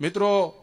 મિત્રો,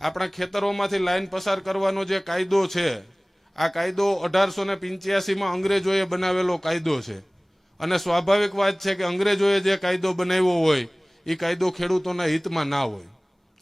આપણા ખેતરોમાંથી લાઈન પસાર કરવાનો જે કાયદો છે, આ કાયદો અઢારસો ને પંચ્યાસીમાં અંગ્રેજોએ બનાવેલો કાયદો છે. અને સ્વાભાવિક વાત છે કે અંગ્રેજોએ જે કાયદો બનાવ્યો હોય, એ કાયદો ખેડૂતોના હિતમાં ના હોય.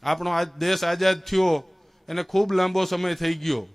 આપણો આ દેશ આઝાદ થયો, એને ખૂબ લાંબો સમય થઈ ગયો.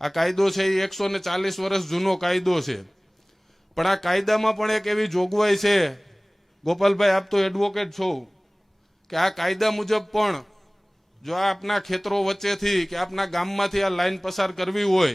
આ કાયદો છે એ એકસો ને ચાલીસ વર્ષ જૂનો કાયદો છે. પણ આ કાયદામાં પણ એક એવી જોગવાઈ છે, ગોપાલભાઈ, આપ તો એડવોકેટ છો, કે આ કાયદા મુજબ પણ જો આપના ખેતરો વચ્ચેથી કે આપના ગામમાંથી આ લાઈન પસાર કરવી હોય,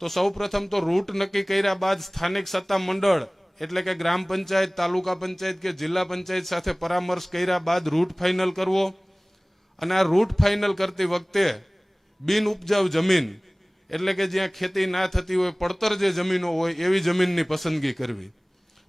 તો સૌપ્રથમ તો રૂટ નક્કી કર્યા બાદ સ્થાનિક સત્તા મંડળ, એટલે કે ગ્રામ પંચાયત, તાલુકા પંચાયત કે જિલ્લા પંચાયત સાથે પરામર્શ કર્યા બાદ રૂટ ફાઇનલ કરવો. અને આ રૂટ ફાઇનલ કરતી વખતે બિન ઉપજાઉ જમીન, એટલે કે જ્યાં ખેતી ના થતી હોય, પડતર જે જમીનો હોય, એવી જમીનની પસંદગી કરવી.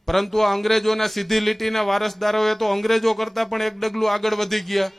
પરંતુ અંગ્રેજોના સીધી લીટીના વારસદારોએ તો અંગ્રેજો કરતા પણ એક ડગલું આગળ વધી ગયા.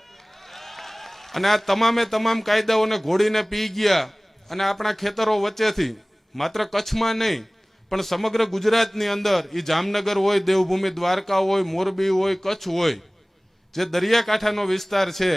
અને આ તમામે તમામ કાયદાઓને ઘોડીને પી ગયા અને આપણા ખેતરો વચ્ચેથી માત્ર કચ્છમાં નહીં, પણ સમગ્ર ગુજરાતની અંદર એ જામનગર હોય, દેવભૂમિ દ્વારકા હોય, મોરબી હોય, કચ્છ હોય, જે દરિયાકાંઠાનો વિસ્તાર છે,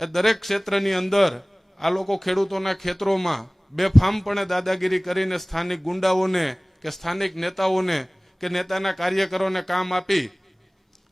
એ દરેક ક્ષેત્રની અંદર આ લોકો ખેડૂતોના ખેતરોમાં બેફામપણે દાદાગીરી કરીને સ્થાનિક ગુંડાઓને કે સ્થાનિક નેતાઓને કે નેતાના કાર્યકરોને કામ આપી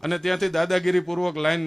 અને ત્યાંથી દાદાગીરીપૂર્વક લાઈન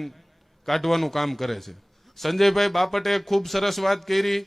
કાઢવાનું કામ કરે છે. સંજયભાઈ બાપટે ખૂબ સરસ વાત કરી.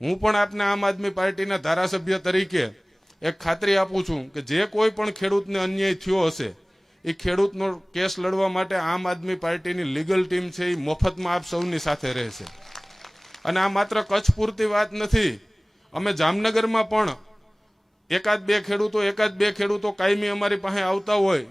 હું પણ આપને આમ આદમી પાર્ટીના ધારાસભ્ય તરીકે એક ખાતરી આપું છું કે જે કોઈ પણ ખેડૂતને અન્યાય થયો હશે, એ ખેડૂતનો કેસ લડવા માટે આમ આદમી પાર્ટીની લીગલ ટીમ છે એ મફતમાં આપ સૌની સાથે રહેશે. અને આ માત્ર કચ્છ પૂરતી વાત નથી, અમે જામનગરમાં પણ એકાદ બે ખેડૂતો, એકાદ બે ખેડૂતો કાયમી અમારી પાસે આવતા હોય,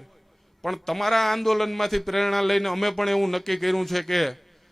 પણ તમારા આંદોલનમાંથી પ્રેરણા લઈને અમે પણ એવું નક્કી કર્યું છે કે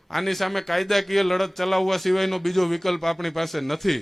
આની સામે કાયદાકીય લડત ચલાવવા સિવાયનો બીજો વિકલ્પ આપણી પાસે નથી.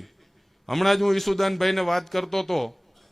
હમણાં જ હું ઈસુદાનભાઈને વાત કરતો હતો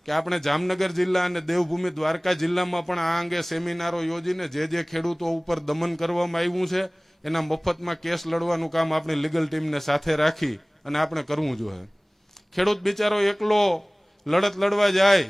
કે આપણે જામનગર જિલ્લા અને દેવભૂમિ દ્વારકા જિલ્લામાં પણ આ અંગે સેમિનારો યોજીને જે જે ખેડૂતો ઉપર દમન કરવામાં આવ્યું છે, એના મફતમાં કેસ લડવાનું કામ આપણી લીગલ ટીમને સાથે રાખી અને આપણે કરવું જોઈએ. ખેડૂત બિચારો એકલો લડત લડવા જાય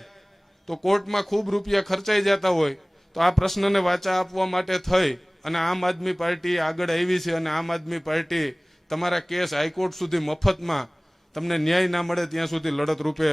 તો કોર્ટમાં ખૂબ રૂપિયા ખર્ચાઈ જતા હોય, તો આ પ્રશ્નને વાચા આપવા માટે થઈ. અને આમ આદમી પાર્ટી આગળ આવી છે અને આમ આદમી પાર્ટી તમારા કેસ હાઈકોર્ટ સુધી મફતમાં તમને ન્યાય ના મળે ત્યાં સુધી લડત રૂપે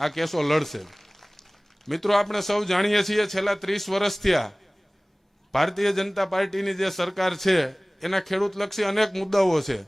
આ કેસો લડશે. મિત્રો, આપણે સૌ જાણીએ છીએ છેલ્લા ત્રીસ વર્ષ થયા ભારતીય જનતા પાર્ટીની જે સરકાર છે એના ખેડૂતલક્ષી અનેક મુદ્દાઓ છે.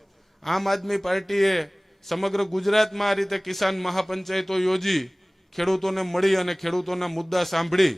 આમ આદમી પાર્ટીએ સમગ્ર ગુજરાતમાં આ રીતે કિસાન મહાપંચાયતો યોજી ખેડૂતોને મળી અને ખેડૂતોના મુદ્દા સાંભળી.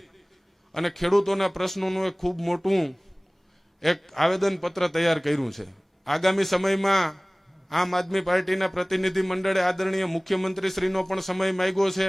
અને ખેડૂતોના પ્રશ્નોનું એક ખૂબ મોટું એક આવેદનપત્ર તૈયાર કર્યું છે. આગામી સમયમાં આમ આદમી પાર્ટીના પ્રતિનિધિ મંડળે આદરણીય મુખ્યમંત્રીશ્રીનો પણ સમય માગ્યો છે.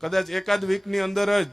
કદાચ એકાદ વીકની અંદર જ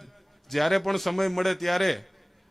જ્યારે પણ સમય મળે ત્યારે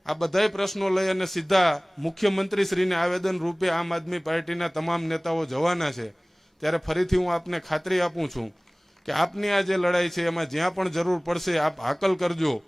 આ બધાય પ્રશ્નો લઈ અને સીધા મુખ્યમંત્રીશ્રીને આવેદન રૂપે આમ આદમી પાર્ટીના તમામ નેતાઓ જવાના છે. ત્યારે ફરીથી હું આપને ખાતરી આપું છું કે આપની આ જે લડાઈ છે એમાં જ્યાં પણ જરૂર પડશે આપ હાકલ કરજો.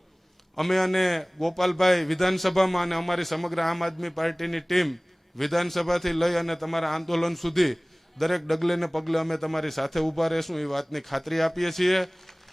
અમે અને ગોપાલભાઈ વિધાનસભામાં અને અમારી સમગ્ર આમ આદમી પાર્ટીની ટીમ વિધાનસભાથી લઈ અને તમારા આંદોલન સુધી દરેક ડગલે પગલે અમે તમારી સાથે ઊભા રહેશું, એ વાતની ખાતરી આપીએ છીએ.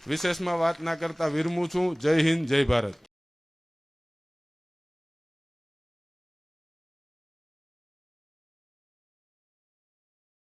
વિશેષમાં વાત ના કરતા વિરમું છું. જય હિન્દ, જય ભારત.